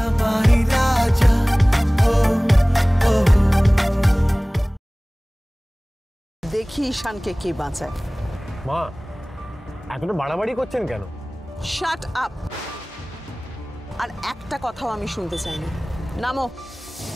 জামাই রাজা ও ও দেখি ঈশানকে কে বাঁচায় মা এতটা বাড়াবাড়ি করছেন কেন? শাট আপ আর একটা কথাও আমি শুনতে চাই না। নামো।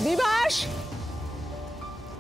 বিবাস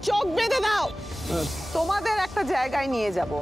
চোখ বেঁধে দাও। তোমাদের একটা জায়গায় নিয়ে যাব।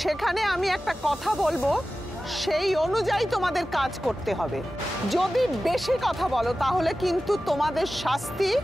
সেখানে আমি একটা কথা বলব। সেই অনুযায়ী তোমাদের কাজ করতে হবে। যদি বেশি কথা বলো, তাহলে কিন্তু তোমাদের শাস্তি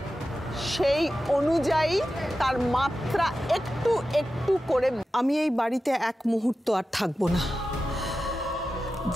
সেই অনুযায়ী তার মাত্রা একটু একটু করে। আমি এই বাড়িতে এক মুহূর্ত আর থাকব না।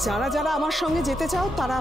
যারা যারা আমার সঙ্গে যেতে চাও, তারা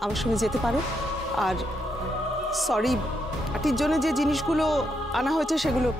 আমার সঙ্গে যেতে পারো। আর সরি পার্টির জন্য যে জিনিসগুলো আনা হয়েছে, সেগুলো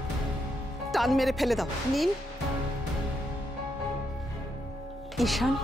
টান মেরে ফেলে দাও। নীল ঈশান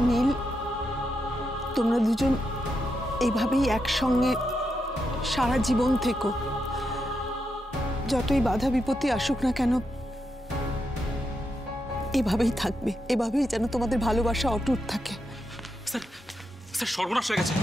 নীল তোমরা দুজন এইভাবেই একসঙ্গে সারা জীবন থেকো। যতই বাধা বিপত্তি আসুক না কেন এভাবেই থাকবে এভাবেই যেন তোমাদের ভালোবাসা অটুট থাকে। স্যার স্যার সর্বনাশ হয়ে গেছে।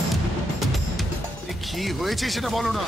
কি হয়েছে সেটা বলো না।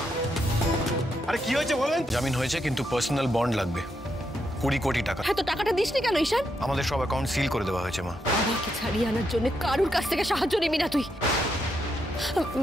আরে কি হয়েছে বলেন? জামিন হয়েছে কিন্তু পার্সোনাল বন্ড লাগবে। কুড়ি কোটি টাকা। হ্যাঁ তো টাকাটা দিসনি কেন ঈশান? আমাদের সব অ্যাকাউন্ট সিল করে দেওয়া হয়েছে মা। বাবাকে ছাড়িয়ে আনার জন্য কারুর কাছ থেকে সাহায্য নিবি না তুই?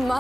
মা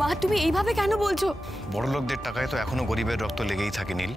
মা তুমি এইভাবে কেন বলছো? বড় লোকদের টাকায় তো এখনও গরিবের রক্ত লেগেই থাকে নীল।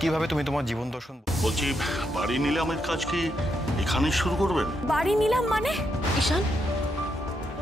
কীভাবে তুমি তোমার জীবন দর্শন বলছি বাড়ি নিলামের কাজ কি এখানেই শুরু করবেন? বাড়ি নিলাম মানে? ঈশান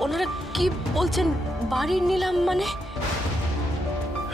ওনারা কি বলছেন বাড়ি নিলাম মানে?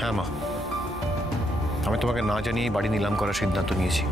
হ্যাঁ মা। আমি তোমাকে না জানিয়ে বাড়ি নিলাম করার সিদ্ধান্ত নিয়েছি।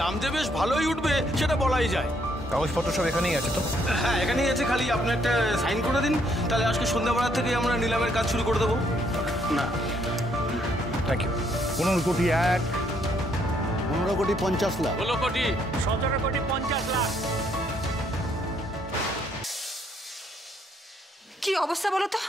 দাম যে বেশ ভালোই উঠবে সেটা বলাই যায়। কাগজপত্র সব এখানেই আছে তো? হ্যাঁ এখানেই আছে খালি আপনি একটা সাইন করে দিন তাহলে আজকে সন্ধ্যাবেলা থেকে আমরা নিলামের কাজ শুরু করে দেবো। না। থ্যাংক ইউ পনেরো কোটি এক। পনেরো কোটি পঞ্চাশ লাখ। ষোলো কোটি সতেরো কোটি পঞ্চাশ লাখ। কি অবস্থা বলো তো?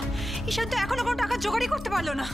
ঈশান তো এখনও কোনো টাকা জোগাড়ই করতে পারল না।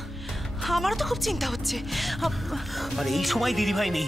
আমারও তো খুব চিন্তা হচ্ছে। আর এই সময় দিদি ভাই নেই।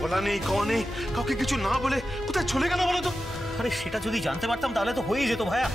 বলা নেই কওয়া নেই। কাউকে কিছু না বলে কোথায় চলে গেল বলো তো? আরে সেটা যদি জানতে পারতাম তাহলে তো হয়েই যেত ভাইয়া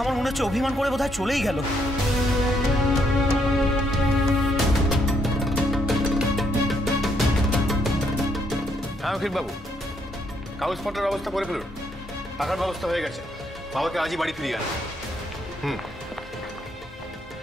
আমার মনে হচ্ছে অভিমান করে বোধহয় চলেই গেল। হ্যাঁ অখিল বাবু কাগজপত্রের ব্যবস্থা করে ফেলুন। টাকার ব্যবস্থা হয়ে গেছে। বাবাকে আজই বাড়ি ফিরিয়ে আন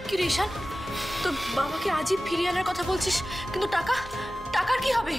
কি রে ঈশান? তোর বাবাকে আজই ফিরিয়ে আনার কথা বলছিস কিন্তু টাকা? টাকার কি হবে?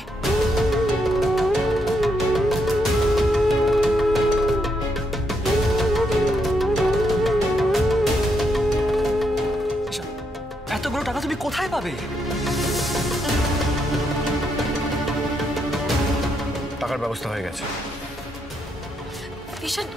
এতগুলো টাকা তুমি কোথায় পাবে? টাকার ব্যবস্থা হয়ে গেছে। ঈশান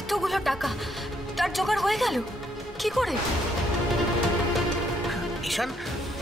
এতগুলো টাকা তার জোগাড় হয়ে গেল? কি করে? ঈশান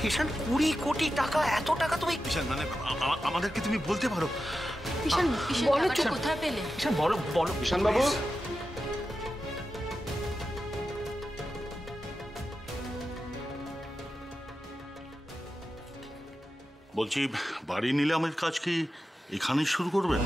ঈশান কুড়ি কোটি টাকা এত টাকা তুমি ঈশান মানে আমাদেরকে তুমি বলতে পারো। ঈশান বলো তো কোথায় পেলে? ঈশান বলো বলো। ঈশান বাবু? বলছি বাড়ি নিলামের কাজ কি এখানেই শুরু করবেন?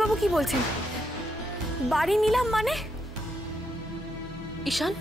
বাবু কি বলছেন? বাড়ি নিলাম মানে? ঈশান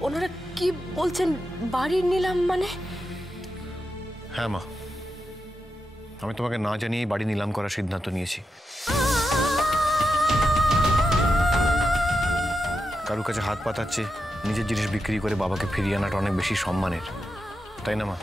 ওনারা কি বলছেন? বাড়ি নিলাম মানে? হ্যাঁ মা। আমি তোমাকে না জানিয়েই বাড়ি নিলাম করার সিদ্ধান্ত নিয়েছি। কারুর কাছে হাত পাতাচ্ছে নিজের জিনিস বিক্রি করে বাবাকে ফিরিয়ে আনাটা অনেক বেশি সম্মানের। তাই না মা?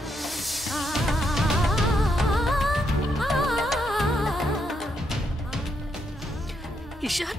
ঈশান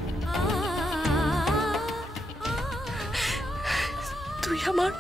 তুই আমার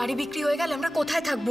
বাড়ি বিক্রি হয়ে গেলে আমরা কোথায় থাকব?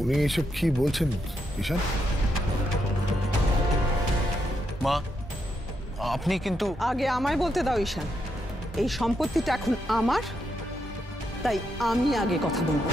উনি এসব কি বলছেন ঈশান? মা আপনি কিন্তু আগে আমায় বলতে দাও ঈশান। এই সম্পত্তিটা এখন আমার তাই আমি আগে কথা বলব।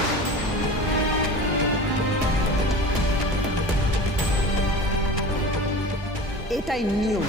এটাই নিয়ম।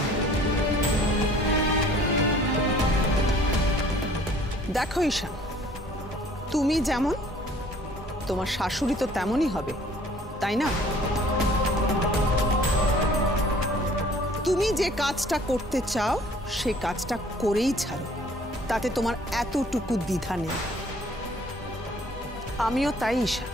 দেখো ঈশান, তুমি যেমন, তোমার শাশুড়ি তো তেমনই হবে, তাই না? তুমি যে কাজটা করতে চাও, সে কাজটা করেই ছাড়ো, তাতে তোমার এতটুকু দ্বিধা নেই। আমিও তাই ঈশা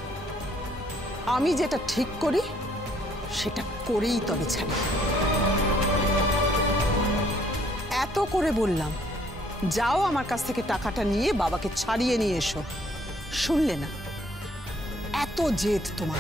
আমি যেটা ঠিক করি, সেটা করেই তবে ছাড়ি। এত করে বললাম যাও আমার কাছ থেকে টাকাটা নিয়ে বাবাকে ছাড়িয়ে নিয়ে এসো। শুনলে না? এত জেদ তোমার।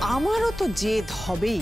আমারও তো জেদ হবেই।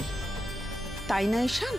তাই না ঈশান?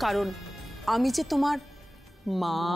কারণ আমি যে তোমার মা।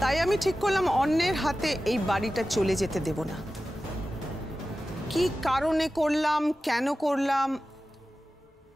তাই আমি ঠিক করলাম অন্যের হাতে এই বাড়িটা চলে যেতে দেব না। কি কারণে করলাম, কেন করলাম,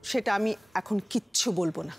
সেটা আমি এখন কিচ্ছু বলব না।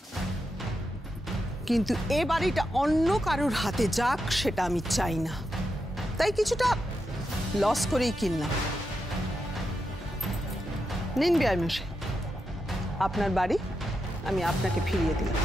কিন্তু এ বাড়িটা অন্য কারোর হাতে যাক, সেটা আমি চাই না। তাই কিছুটা লস করেই কিনলাম। নিন বিআই মশাই আপনার বাড়ি, আমি আপনাকে ফিরিয়ে দিলাম।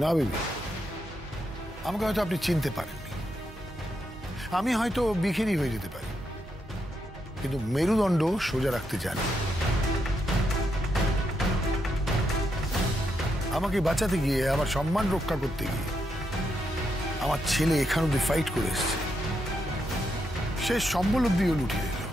না, বিবি। আমাকে হয়তো আপনি চিনতে পারেননি। আমি হয়তো বিখেরি হয়ে যেতে পারি। কিন্তু মেরুদণ্ড সোজা রাখতে জানি। আমাকে বাঁচাতে গিয়ে, আমার সম্মান রক্ষা করতে গিয়ে, আমার ছেলে এখান অব্দি ফাইট করে এসছে। সে সম্বল অব্দিও লুটিয়ে দিল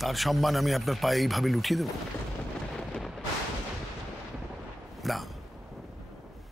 তার সম্মান আমি আপনার পায়ে এইভাবে লুটিয়ে দেব না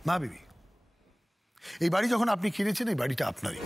না বিবি। এই বাড়ি যখন আপনি কিনেছেন এই বাড়িটা আপনারই।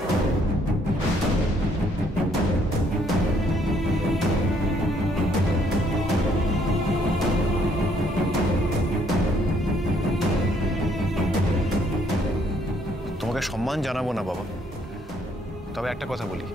তোমাকে সম্মান জানাব না বাবা। তবে একটা কথা বলি।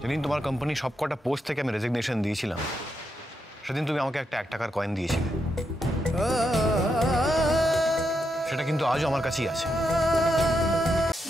যেদিন তোমার কোম্পানি সবকটা পোস্ট থেকে আমি রেজিগনেশন দিয়েছিলাম সেদিন তুমি আমাকে একটা এক টাকার কয়েন দিয়েছিলে। সেটা কিন্তু আজও আমার কাছেই আছে।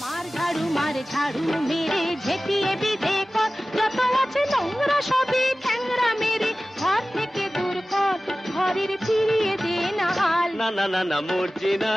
মার ঝাড়ু মার ঝাড়ু মেরে ঝেঁটিয়ে বিধে কর। যত আছে নোংরা সবই ঠ্যাংরা মেরে। ঘর থেকে দূর কর ঘরের ফিরিয়ে দে না হাল। না না না না মরছি না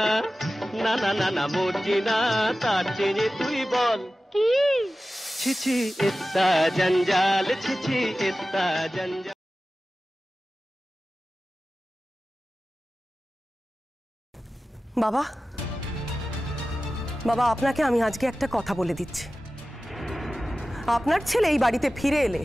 না না না না মরছি না তার চেয়ে তুই বল। কি? ছিছি ইত্তা জঞ্জাল ছিছি ইত্তা জঞ্জাল। বাবা। বাবা আপনাকে আমি আজকে একটা কথা বলে দিচ্ছি। আপনার ছেলে এই বাড়িতে ফিরে এলে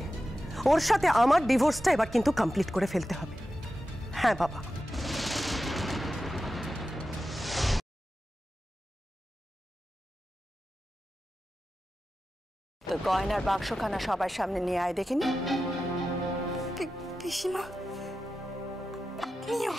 ওর সাথে আমার ডিভোর্সটা এবার কিন্তু কমপ্লিট করে ফেলতে হবে। হ্যাঁ বাবা। তো গয়নার বাক্সখানা সবার সামনে নিয়ে আয় দেখিনি? পিসিমা আপনিও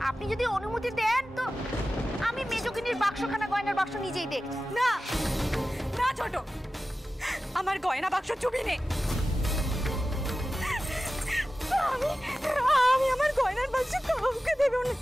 আপনি যদি অনুমতি দেন তো আমি মেজকিনির বাক্সখানা গয়নার বাক্স নিজেই দেখ না! না, ছোট! আমার গয়না বাক্স চুবি নে আমি আমি আমার গয়নার বাক্স কাউকে দেব না।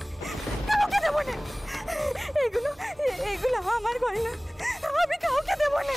কাউকে দেব না। এগুলো এগুলো আমার গয়না। আমি কাউকে দেব না।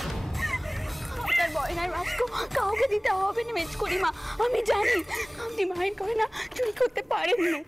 গয়নার বাক্স কাউকে দিতে হবে করি মা আমি জানি আপনি মায়ের গয়না চুরি করতে পারেন। না